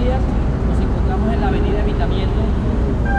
nos encontramos en la avenida Evitamiento,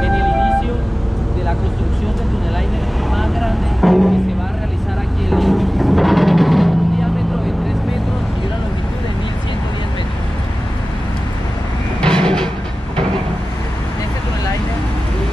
en el inicio de la construcción del tuneliner más grande que se va a realizar aquí en Lima. Un diámetro de 3 metros y una longitud de 1110 metros. Este tuneliner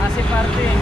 hace parte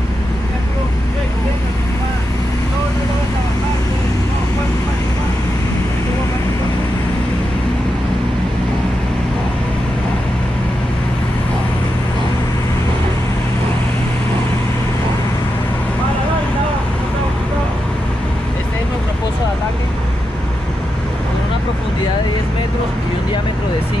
de 10 metros y un diámetro de 5.21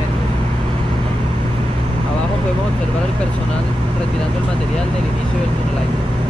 metros. Abajo podemos observar el personal retirando el material del inicio del túnel De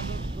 Gracias.